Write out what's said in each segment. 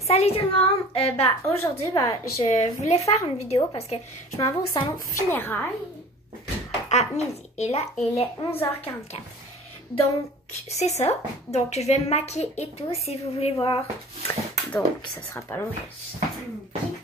Salut tout le monde! Euh, bah, aujourd'hui, bah, je voulais faire une vidéo parce que je m'en vais au salon funérailles à midi. Et là, il est 11h44. Donc, c'est ça. Donc, je vais me maquiller et tout si vous voulez voir. Donc, ça sera pas long. Je vais mon kit.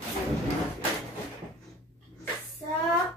Ça.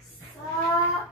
Ça.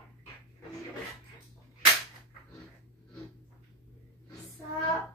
Ça.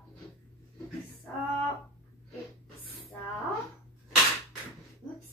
Ça. Et ça. Oups.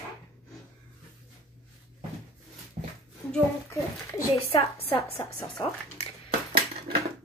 Ça. Donc, j'ai ça, ça, ça, ça.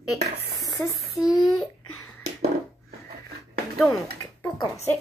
Et ceci. Donc, pour commencer,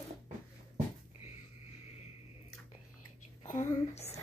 je vais ça.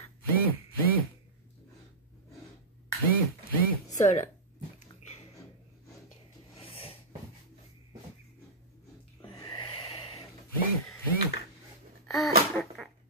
Ah,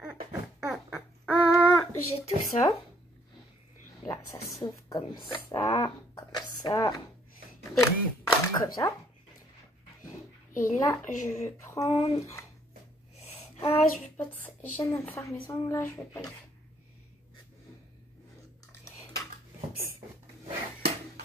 ah, ah, ah, J'ai tout ça. Là, ça s'ouvre comme ça, comme ça, et comme ça. Et là, je vais prendre... Ah, je vais pas... Je viens de me faire mes ongles, là, je vais pas le faire.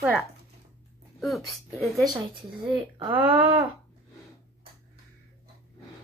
Voilà. Oups, il est déjà utilisé. Oh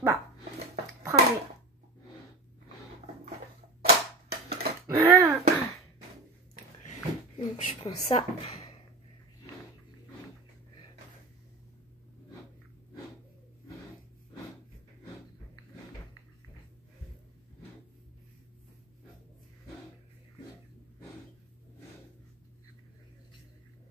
Bah, prenez. Ah. Donc, je prends ça.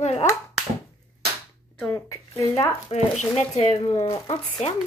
Voilà. Donc là, euh, je vais mettre euh, mon anti-cerne.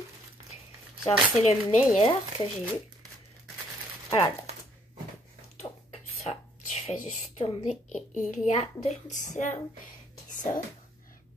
Genre, c'est le meilleur que j'ai eu. Voilà. Donc ça, tu fais juste tourner et il y a de l'anti-cerne qui sort.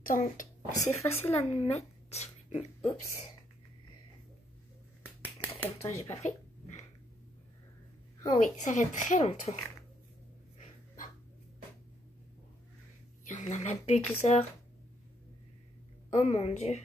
Donc, c'est facile à mettre. Oups. Ça fait longtemps que j'ai pas pris. Oh oui, ça fait très longtemps. En a même plus qui sort. Oh mon dieu.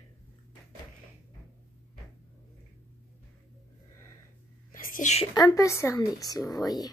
Parce que je suis un peu cernée, si vous voyez.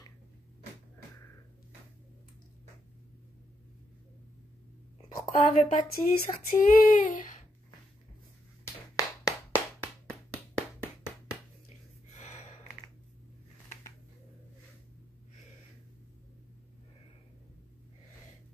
Pourquoi veut pas-t-il sortir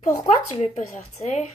Pourquoi tu veux pas sortir?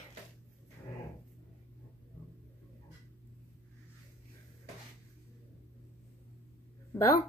Bon.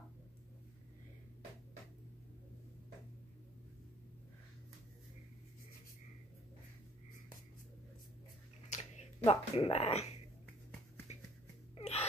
Bon, bah...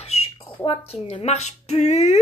Je crois qu'il ne marche plus.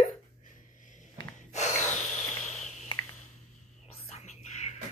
Ça m'énerve.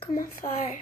Comment faire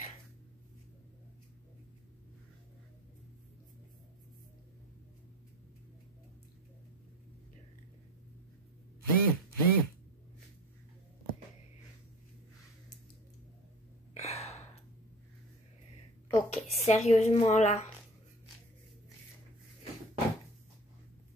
Ok, sérieusement là.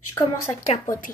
Je commence à capoter.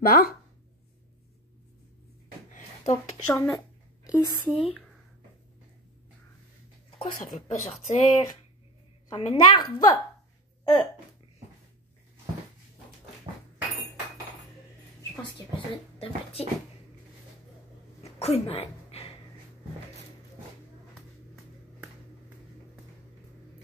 Bon. Donc, j'en mets ici. Pourquoi ça veut pas sortir? Ça m'énerve euh. Je pense qu'il y a besoin d'un petit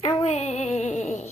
Ah ouais.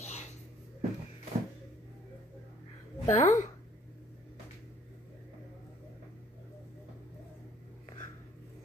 Ben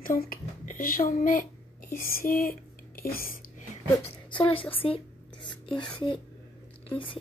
Donc, j'en mets ici, ici, Oups, sur le sourcil, ici, ici,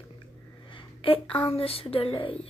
et en dessous de l'œil.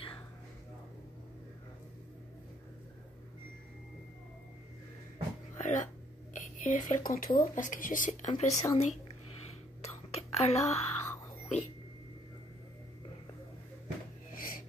Je fais le contour parce que je suis un peu cernée. Donc, Alors, oui.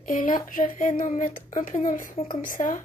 Et là, je vais en mettre un peu dans le fond comme ça.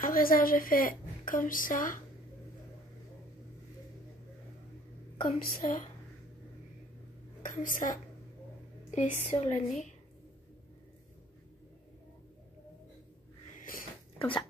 Après ça, je fais comme ça. Comme ça. Comme ça. Et sur le nez. Comme ça.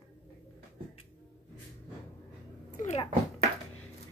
Voilà.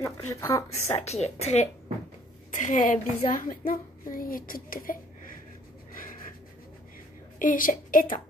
Non, je prends ça qui est très, très bizarre maintenant. Il est tout fait. Et j'éteins.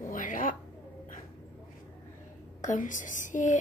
Voilà. Comme ceci.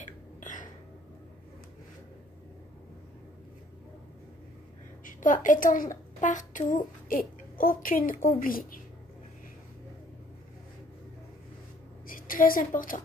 Je dois étendre partout et aucune oubli. C'est très important.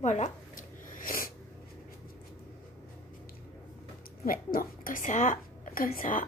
Voilà. Maintenant, comme ça, comme ça.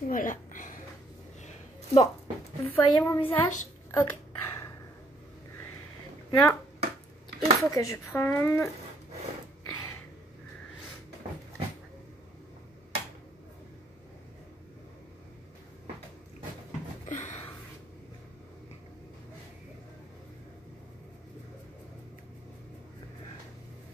Voilà. Bon, vous voyez mon visage? Ok. Maintenant, il faut que je prenne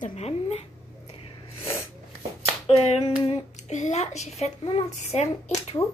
de même. Euh, mon anti-cerne et tout.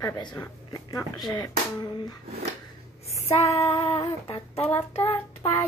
Pas besoin. Maintenant, je vais prendre ça. Ta, ta, ta,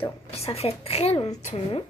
Donc, ça fait très longtemps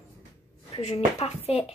que je n'ai pas fait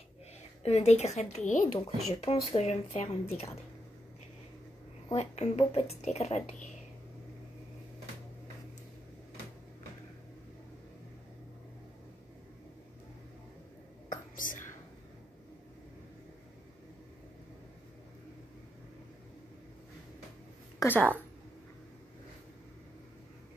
un dégradé. Donc, je pense que je vais me faire un dégradé. Ouais, un beau petit dégradé. Comme ça.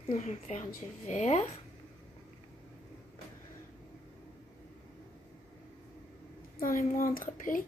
je vais faire du vert. Dans les moindres plis.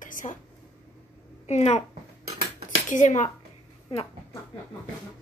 Comme ça. Non. Excusez-moi. Non, non, non, non, non.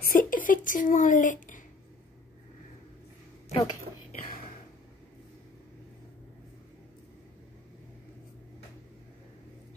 C'est effectivement laid. Ok.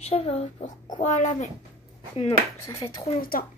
Je sais pourquoi là, mais non, ça fait trop longtemps.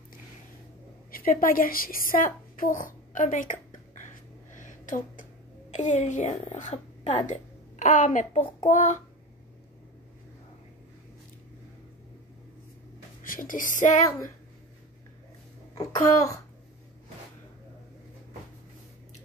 Je peux pas gâcher ça pour un make-up. Donc, il n'y aura pas de... Ah, mais pourquoi? J'ai des cernes. Encore.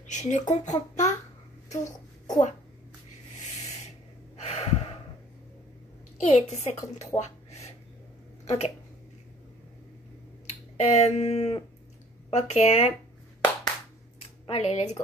Je ne comprends pas pourquoi. Il était 53. Ok. Euh, ok. Allez, let's go.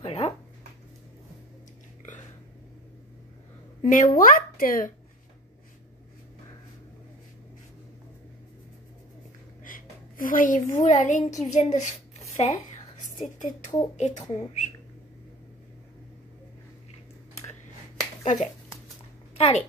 Voilà. Mais what? Voyez-vous la ligne qui vient de se faire? C'était trop étrange. Ok. Allez.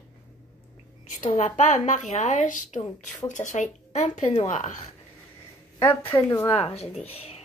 Tu t'en vas pas à un mariage, donc il faut que ça soit un peu noir. Un peu noir, j'ai dit.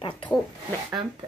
Pas trop, mais un peu.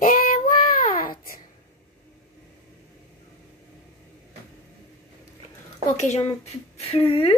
Mais what? Ok, j'en ai plus plus.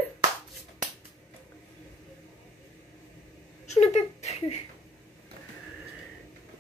Je ne peux plus.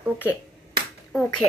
Ok. Ok.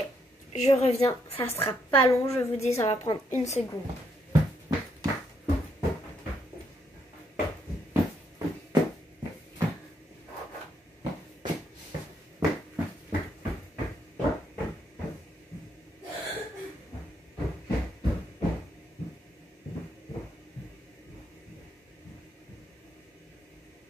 je reviens. Ça sera pas long, je vous dis, ça va prendre une seconde.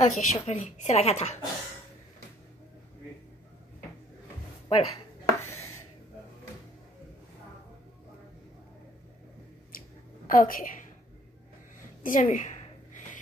Ok, je suis revenue. C'est la cata. Voilà. Ok. Déjà mieux.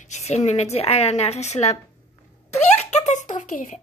J'essaie de me mettre du eyeliner. C'est la pire catastrophe que j'ai fait.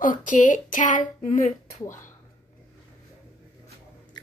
Ok, calme-toi.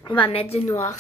On va mettre du noir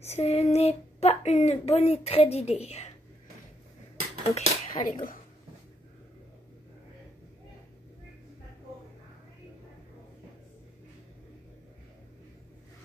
Ce n'est pas une bonne très d'idée. Ok, allez go.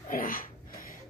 Voilà.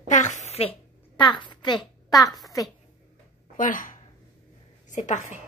Parfait, parfait, parfait. Voilà, c'est parfait.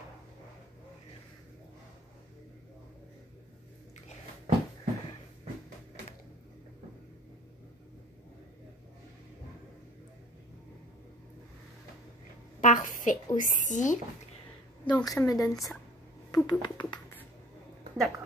Parfait aussi. Donc ça me donne ça. D'accord.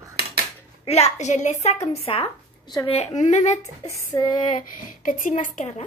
Là, je laisse ça comme ça. Je vais me mettre ce petit mascara.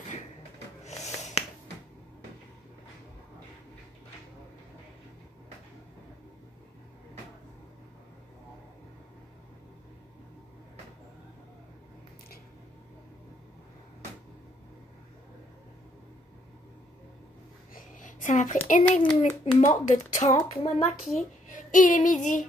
Ça m'a pris énormément de temps pour me maquiller. Il est midi.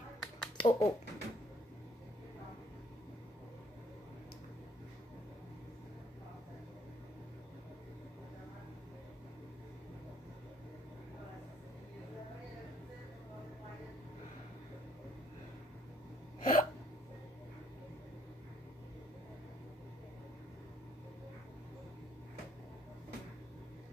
Oh oh.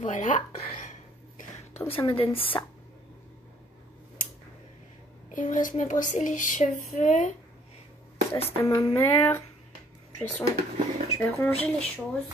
Voilà. Ça me donne ça. Il me reste me brosser les cheveux. Ça c'est à ma mère. Je vais, je vais ranger les choses.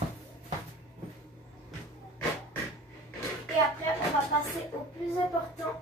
Et après on va passer au plus important.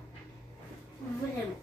Vraiment.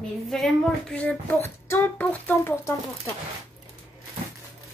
Mais vraiment le plus important, pourtant, pourtant, pourtant.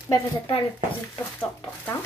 Bah peut-être pas le plus important, pourtant.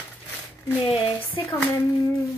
Mais c'est quand même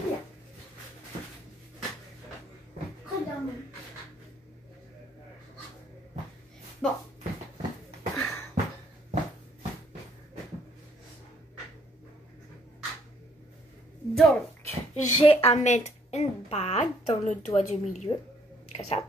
bien. Bon. Donc, j'ai à mettre une bague dans le doigt du milieu. Comme ça.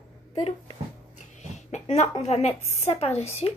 Maintenant, on va mettre ça par-dessus.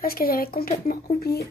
parce que j'avais complètement oublié.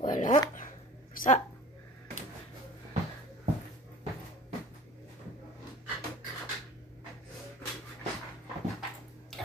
Voilà, ça.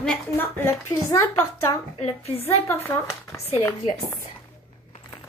Maintenant, le plus important, le plus important, c'est le gloss.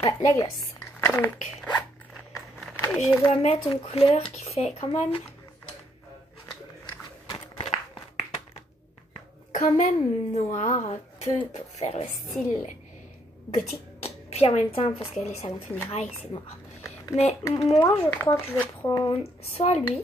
Ouais, la gloss. Donc, je dois mettre une couleur qui fait quand même quand même noir un peu pour faire le style gothique puis en même temps parce que les salons funérailles c'est noir mais moi je crois que je vais prendre soit lui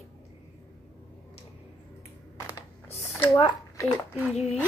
soit lui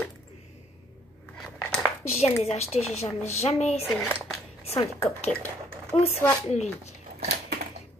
viens de les acheter j'ai jamais jamais essayé ils sont des cupcakes ou soit lui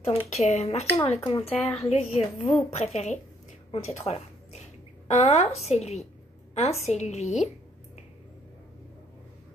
donc, euh, marquez dans les commentaires le que vous préférez entre ces trois-là. Un, c'est lui. Un, c'est lui.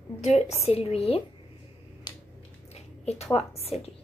Deux, c'est lui. Et trois, c'est lui.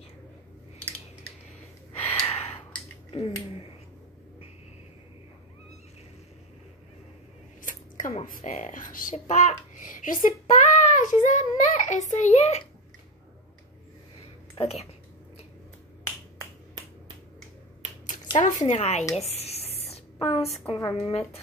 Hmm. Comment faire? Je sais pas. Je sais pas. J'ai jamais essayé. Ok. Ça va funérailles. Je pense qu'on va mettre...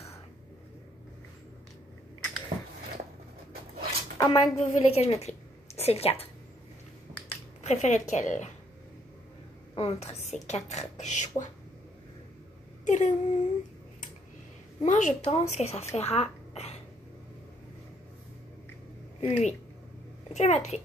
Ah, que vous voulez que je mette. C'est le 4. Vous préférez lequel? Entre ces quatre choix. Moi, je pense que ça fera lui. Je vais.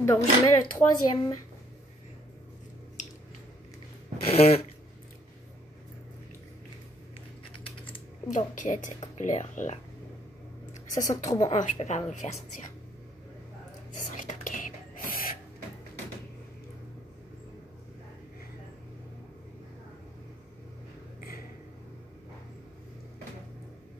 Donc, je mets le troisième. Donc, il y a cette couleur-là. Ça sent trop bon. Oh, je peux pas vous le faire sentir. Ça sent les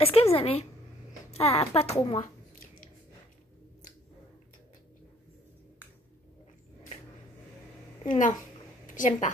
Est-ce que vous aimez Ah, pas trop moi. Non, j'aime pas.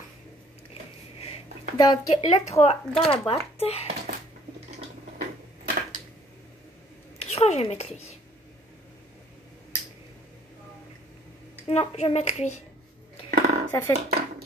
Donc, le 3 dans la boîte. Je crois que je vais mettre lui. Non, je vais mettre lui. Ça fait,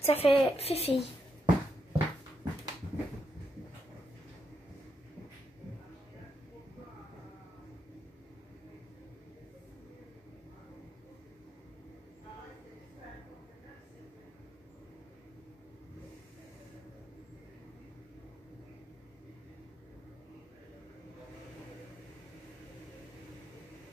ça fait fifi.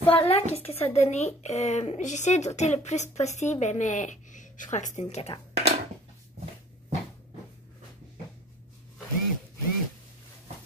Voilà, qu'est-ce que ça donné? Euh, J'essaie d'ôter le plus possible, mais je crois que c'est une cata.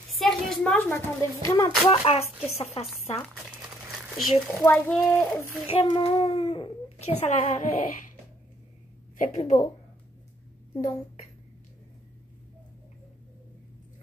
Sérieusement, je vraiment pas à ce que ça fasse ça. Je croyais vraiment que ça l'aurait fait plus beau. Donc,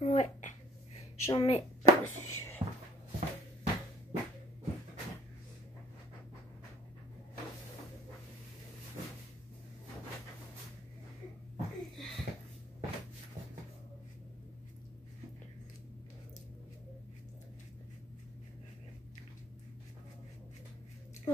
ouais, j'en mets dessus.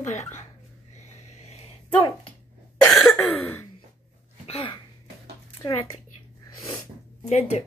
Voilà. Donc, je vais mettre les deux.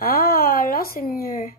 Ah, là c'est mieux.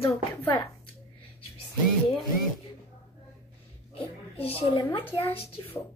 Donc voilà, je me suis et j'ai le maquillage qu'il faut.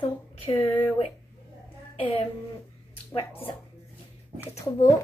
Donc euh, ouais, euh, ouais c'est ça. C'est trop beau.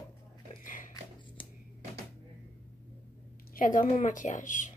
J'adore mon maquillage.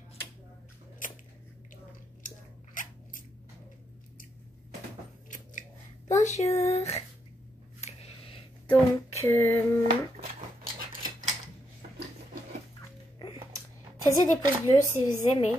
Bonjour. Donc, euh, Faites des pouces bleus si vous aimez.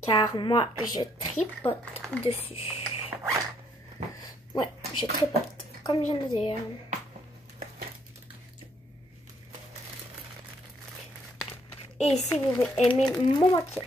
Car moi, je tripote dessus. Ouais, je tripote. Comme je viens de dire. Et si vous aimez mon maquillage.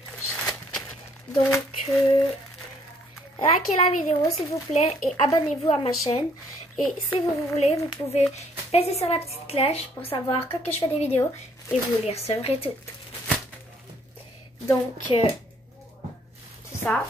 Donc, euh, likez la vidéo s'il vous plaît et abonnez-vous à ma chaîne. Et si vous voulez, vous pouvez Passez sur la petite cloche pour savoir quand que je fais des vidéos et vous les recevrez toutes. Donc, euh, c'est ça.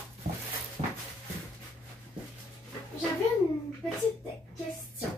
J'avais une petite question.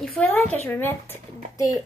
Il faudrait que je me mette des,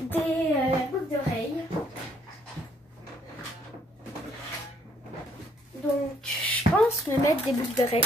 des euh, boucles d'oreilles. Donc, je pense me mettre des boucles d'oreilles.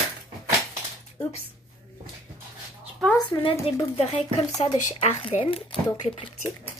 Oups pense me mettre des boucles d'oreilles comme ça de chez Arden, donc les plus petites.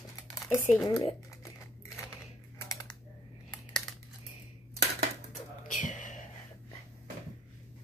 Essayons-le.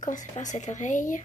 Commencez par cette oreille.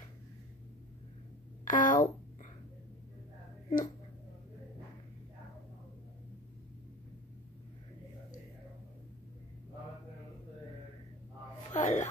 Ah Non. Voilà.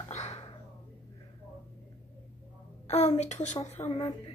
Oh, mais tout s'enferme un peu.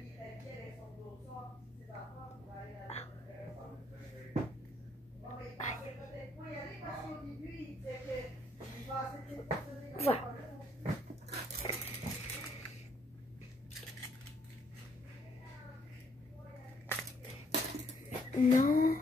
Non.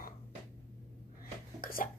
Comme ça.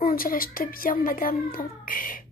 On dirait je te bien, madame, donc.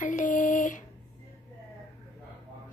Allez.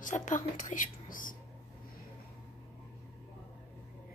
Ça pas rentré, je pense.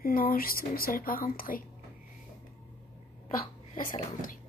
Non, justement, ça n'a pas rentré. Bon, là, ça l'a rentré.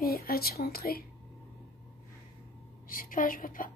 Lui, a-tu rentré je veux pas.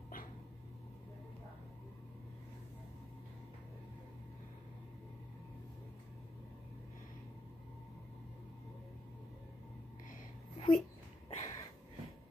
Oui.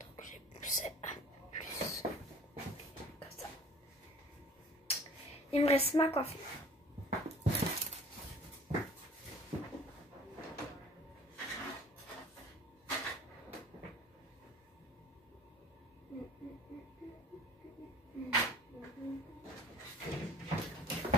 Donc j'ai poussé un peu plus. Comme ça. Il me reste ma coiffure.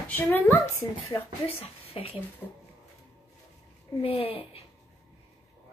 Je me demande si une fleur bleue ça ferait beau. Mais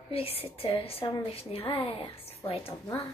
vu que c'est euh, salon des funéraires, il faut être en noir.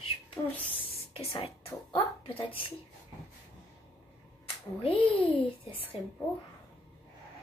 Je pense que ça va être trop. Oh, peut-être ici. Oui, ce serait beau.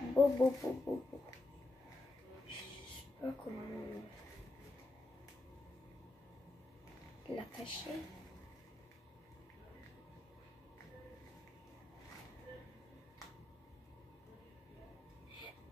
Beau, beau, beau, beau, beau. Je sais pas comment l'attacher.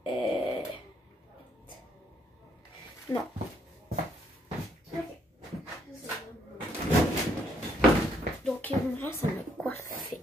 Euh... Non. Donc il me reste à me coiffer.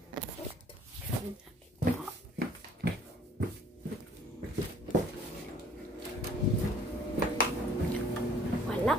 Voilà.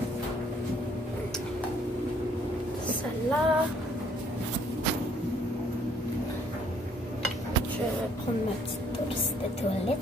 Celle-là. Je vais prendre ma petite bourse de Je vais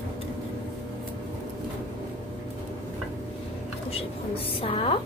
prendre ça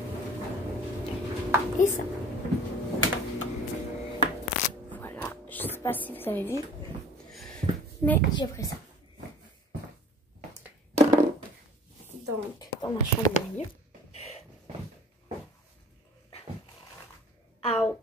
et ça. Voilà, je sais pas si vous avez vu, mais j'ai pris ça. Donc, dans ma chambre de milieu. Au.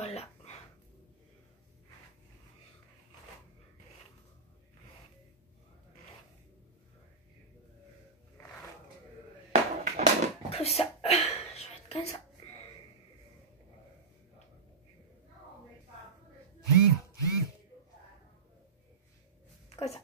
Voilà. Comme ça. Je vais être comme ça. Comme ça.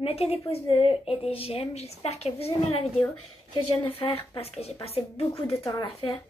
Mettez des pouces bleus et des j'aime. J'espère que vous aimez la vidéo que je viens de faire parce que j'ai passé beaucoup de temps à la faire.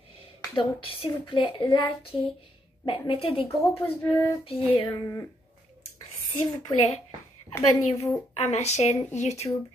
Donc, s'il vous plaît, likez, ben, mettez des gros pouces bleus, puis euh, s'il vous plaît, abonnez-vous à ma chaîne YouTube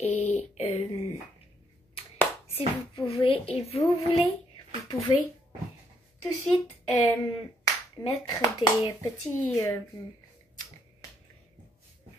et euh, si vous pouvez et vous voulez, vous pouvez tout de suite euh, mettre des petits,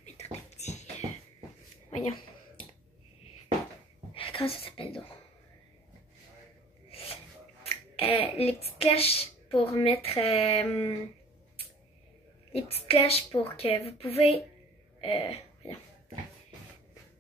mettre des petits, voyons, comment ça s'appelle donc? euh, les petites cloches pour mettre euh, les petites cloches pour que vous pouvez euh,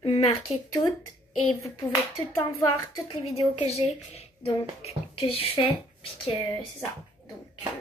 marquer toutes et vous pouvez tout le temps voir toutes les vidéos que j'ai donc que je fais puis que c'est ça. Donc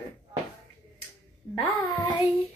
bye!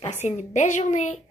Passez une belle journée